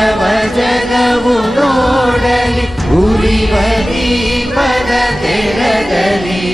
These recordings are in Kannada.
ತೇಜವ ಜಗವು ನೋಡಲಿ, ಉರಿವ ದೀಪದ ತೆರಗಲಿ.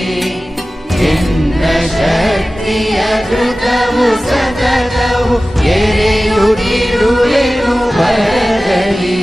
ನಿನ್ನ ಶಕ್ತಿಯ ಕೃತವು ಸತತವು ಎರೆಯುಡಿರುವೆನು ಬರಗಲಿ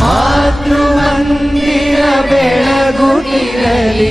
ಮಾತೃ ಮಂದಿರ ಬೆಳಗುತ್ತಿರಲಿ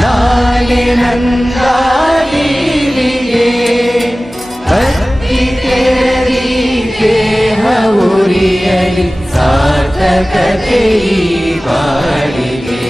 ನಾಳೆ ನಂದಾಲಿಗೆ ಉರಿಯಲಿ ಸಾರ್ಥಕತೆ ಈ ಬಾಳಿಗೆ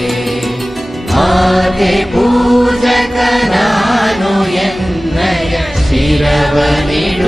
ಮಾತೆ ಪೂಜಕ ನಾನು ಎನ್ನಯ ಶಿರವನಿಡುವೆನು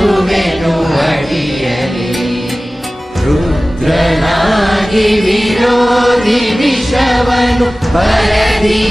ಅಡಿಯಲಿ ರುದ್ರನಾಗಿ ವಿರೋಧಿ ವಿಷವನು ಪರದಿ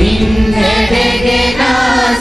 ನಿನ್ನೆಡೆಗೆ ನಾ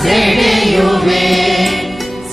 ಸೆಳೆಯುವೆ.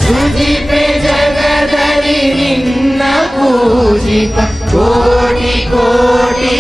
ಸುಜಿಪೆ ಜಗದಲ್ಲಿ ನಿನ್ನ ಪೂಜಿತ ಕೋಟಿ ಕೋಟಿ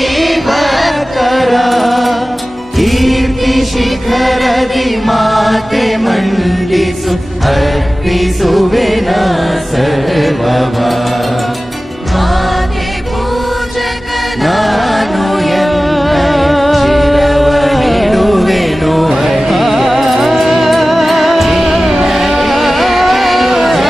ಭಕ್ತರ. ಕೀರ್ತಿ ಶಿಖರದಿ ಮಾತೆ ಮಂಡಿಸು, ಅರ್ಪಿಸುವೆ ನಾ ಸರ್ವವ.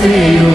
passeio